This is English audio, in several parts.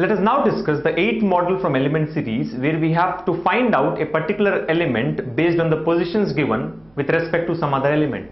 Let us now discuss the eighth model from element series where we have to find out a particular element based on the positions given with respect to some other element.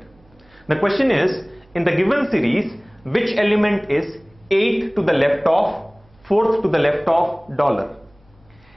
The question is, in the given series, which element is 8 to the left of, 4th to the left of dollar?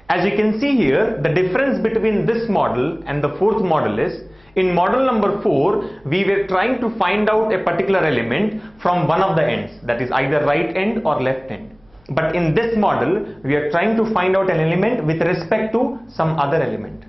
As you can see here, the difference between this model and the fourth model is, in model number 4, we were trying to find out a particular element from one of the ends, that is either right end or left end. But in this model, we are trying to find out an element with respect to some other element.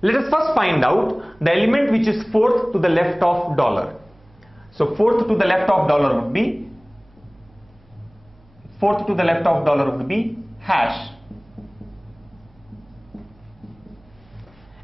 Let us first find out the element which is fourth to the left of dollar. So fourth to the left of dollar would be fourth to the left of dollar would be hash.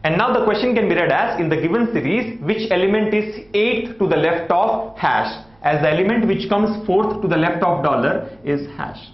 And now the question can be read as in the given series which element is 8th to the left of hash as the element which comes 4th to the left of dollar is hash.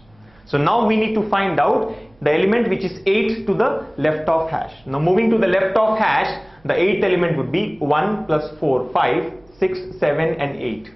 So now we need to find out the element which is 8 to the left of hash. Now moving to the left of hash the 8th element would be 1 plus 4 5 6 7 and 8.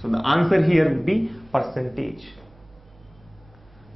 So the answer here would be percentage.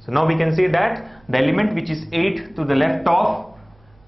So now we can say that the element which is 8 to the left of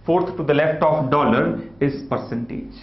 fourth to the left of dollar is percentage.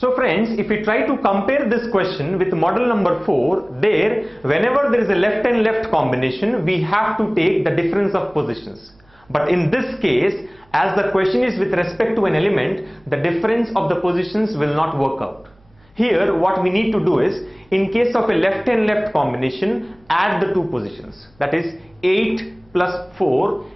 So friends, if we try to compare this question with model number 4, there whenever there is a left and left combination, we have to take the difference of positions. But in this case, as the question is with respect to an element, the difference of the positions will not work out. Here what we need to do is, in case of a left and left combination, add the two positions. That is 8 plus 4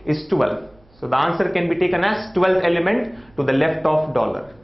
is 12. So the answer can be taken as 12th element to the left of dollar.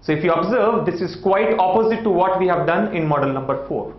So if you observe, this is quite opposite to what we have done in model number 4.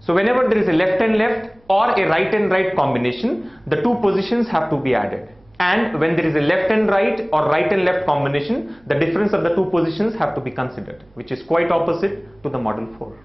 So whenever there is a left and left or a right and right combination, the two positions have to be added. And when there is a left and right or right and left combination, the difference of the two positions have to be considered, which is quite opposite to the model 4.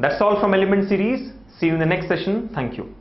That's all from element series. See you in the next session. Thank you.